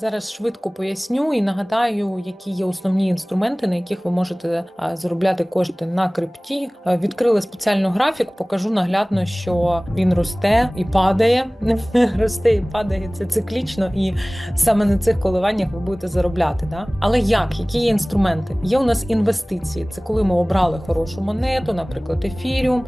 Зараз швидко поясню і нагадаю, які є основні інструменти, на яких ви можете заробляти кошти на крипті. Відкрили спеціальну графік, покажу наглядно, що він росте і падає. росте і падає. Це циклічно, і саме на цих коливаннях ви будете заробляти. Да? Але як? Які є інструменти? Є у нас інвестиції. Це коли ми обрали хорошу монету, наприклад, ефіріум.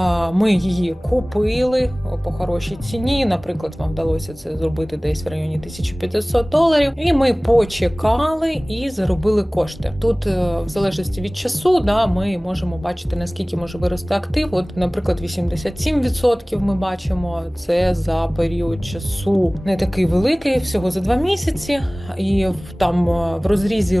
Ми її купили по хорошій ціні. Наприклад, вам вдалося це зробити десь в районі 1500 доларів. І ми почекали і заробили кошти. Тут, е, в залежності від часу, да, ми можемо бачити наскільки може вирости актив. От, наприклад, 87% ми бачимо. Це за період часу не такий великий, всього за два місяці. І там е, в розрізі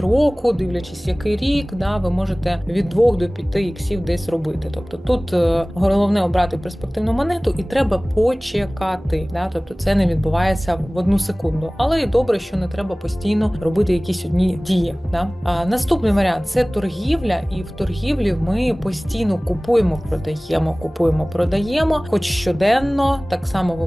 року, дивлячись, який рік, да, ви можете від 2 до 5 іксів десь робити. Тобто тут е, головне обрати перспективну монету, і треба почекати. Да? Тобто це не відбувається в одну секунду. Але і добре, що не треба постійно робити якісь одні дії. Да? А наступний варіант це торгівля, і в торгівлі ми постійно купуємо, продаємо, купуємо, продаємо, хоч щоденно. Так само ви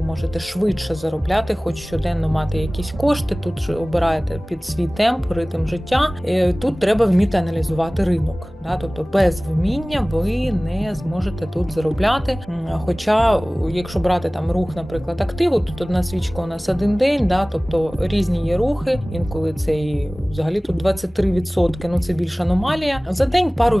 можете швидше заробляти, хоч щоденно мати якісь кошти. Тут же обираєте під свій темп, ритм життя. Е, Тут треба вміти аналізувати ринок. Да? Тобто без вміння ви не зможете тут заробляти. Хоча, якщо брати там рух, наприклад, активу, тут одна свічка у нас один день, да? тобто різні є рухи. Інколи це і взагалі тут 23%, ну це більш аномалія. За день пару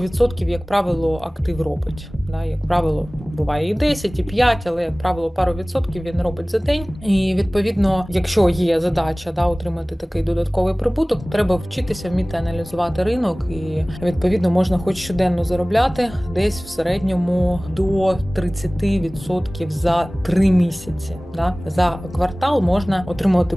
відсотків, як правило, актив робить. Да? Як правило, буває і 10, і 5, але як правило, пару відсотків він робить за день. І відповідно, якщо є задача да, отримати такий додатковий прибуток, треба вчитися вміти аналізувати ринок, і відповідно можна хоч щоденно заробляти десь в середньому до 30% за 3 місяці. Да? За квартал можна отримувати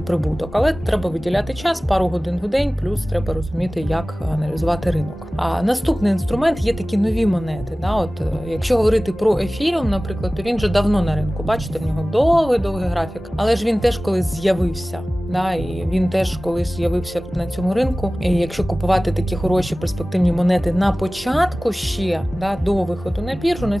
прибуток, але треба виділяти час, пару годин в день, плюс треба розуміти, як аналізувати ринок. А наступний інструмент є такі нові монети. Да? От, е, якщо говорити про ефіріум, наприклад, то він вже давно на ринку. Бачите, в нього довгий довгий графік, але ж він теж колись з'явився. Да, і він теж колись з'явився на цьому ринку. І якщо купувати такі хороші перспективні монети на початку ще да, до виходу на біржу, на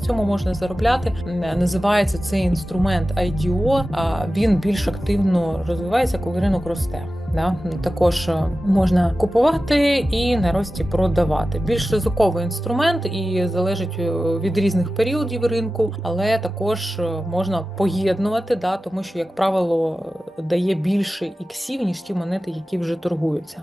цьому можна заробляти. Називається цей інструмент IDO, а він більш активно розвивається, коли ринок росте. Да? Також е, можна купувати і на рості продавати. Більш ризиковий інструмент і залежить е, від різних періодів ринку, але також е, можна поєднувати, да, тому що, як правило, дає більше іксів, ніж ті монети, які вже торгуються.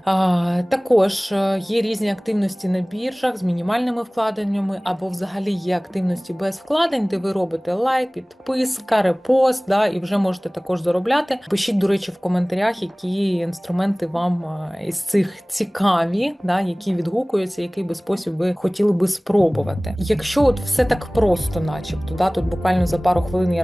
А, також е, є різні активності на біржах з мінімальними вкладеннями, або взагалі є активності без вкладень, де ви робите лайк, підписка, репост, да, і вже можете також заробляти. Пишіть, до речі, в коментарях, які інструменти вам е, із цих цікаві, да, які відгукуються, який би спосіб ви хотіли би спробувати. Якщо от все так просто, начебто, да, тут буквально за пару хвилин я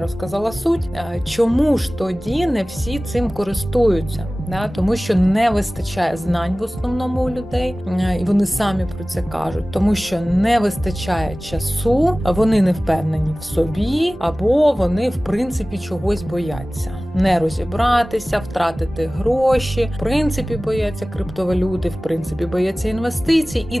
розказала суть, е, чому ж тоді не всі цим користуються? Да, тому що не вистачає знань в основному у людей, е, і вони самі про це кажуть, тому що не вистачає часу, вони не впевнені в собі, або вони в принципі чогось бояться не розібратися, втратити гроші, в принципі бояться криптовалюти, в принципі бояться інвестицій і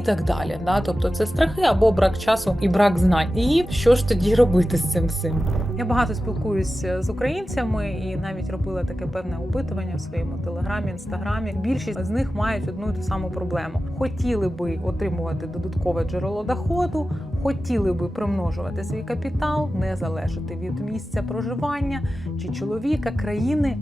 так далі. Да? Тобто це страхи або брак часу і брак знань. І що ж тоді робити з цим всім? Я багато спілкуюся з українцями і навіть робила таке певне опитування в своєму телеграмі, інстаграмі. Більшість з них мають одну і ту саму проблему: хотіли би отримувати додаткове джерело доходу, хотіли би примножувати свій капітал, не залежати від місця проживання чи чоловіка, країни,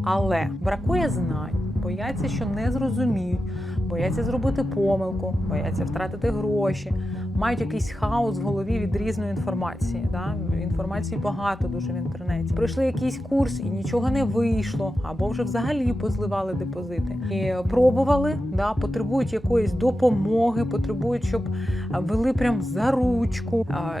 але бракує знань, бояться, що не зрозуміють, бояться зробити помилку, бояться втратити гроші, мають якийсь хаос в голові від різної інформації. Да? Інформації багато дуже в інтернеті. Пройшли якийсь курс і нічого не вийшло, або вже взагалі позливали депозити. І пробували, да, потребують якоїсь допомоги, потребують, щоб вели прям за ручку. А,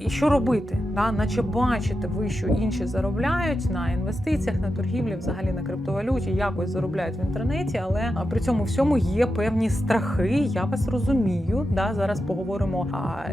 І що робити? Да? Наче бачите ви, що інші заробляють на інвестиціях, на торгівлі, взагалі на криптовалюті, якось заробляють в інтернеті, але при цьому всьому є певні страхи. Я вас розумію. Да? Зараз поговоримо,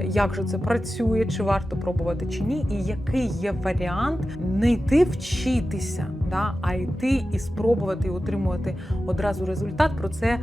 як же це працює, чи варто пробувати чи ні, і який є варіант не йти вчитися. Да, а йти і спробувати і отримувати одразу результат. Про це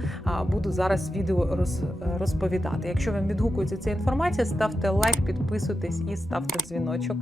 буду зараз відео роз, розповідати. Якщо вам відгукується ця інформація, ставте лайк, підписуйтесь і ставте дзвіночок,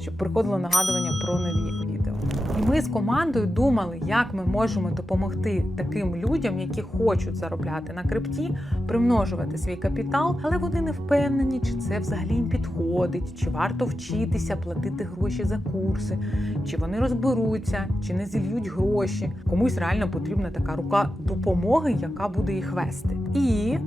щоб приходило нагадування про нові відео. І ми з командою думали, як ми можемо допомогти таким людям, які хочуть заробляти на крипті, примножувати свій капітал, але вони не впевнені, чи це взагалі їм підходить, чи варто вчитися, платити гроші за курси, чи вони розберуться, чи не зільють гроші. Комусь реально потрібна така рука допомоги, яка буде їх вести. І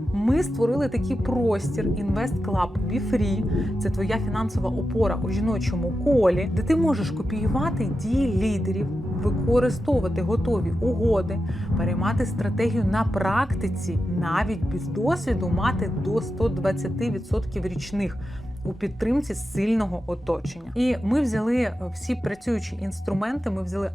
ми створили такий простір Invest Club Be Free. Це твоя фінансова опора у жіночому колі, де ти можеш копіювати дії лідерів, використовувати готові угоди, переймати стратегію на практиці, навіть без досвіду мати до 120% річних. У підтримці сильного оточення, і ми взяли всі працюючі інструменти. Ми взяли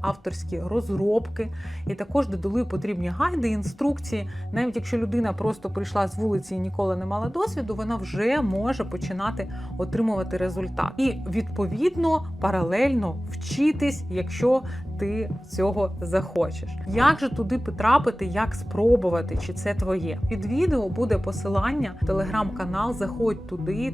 авторські розробки, і також додали потрібні гайди, інструкції. Навіть якщо людина просто прийшла з вулиці і ніколи не мала досвіду, вона вже може починати отримувати результат. І відповідно паралельно вчитись, якщо ти цього захочеш. Як же туди потрапити, як спробувати, чи це твоє? Під відео буде посилання телеграм-канал. Заходь туди,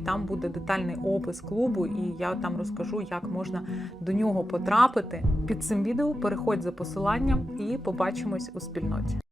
там буде детальний опис клубу, і я там розкажу, як можна до нього потрапити. Під цим відео переходь за посиланням і побачимось у спільноті.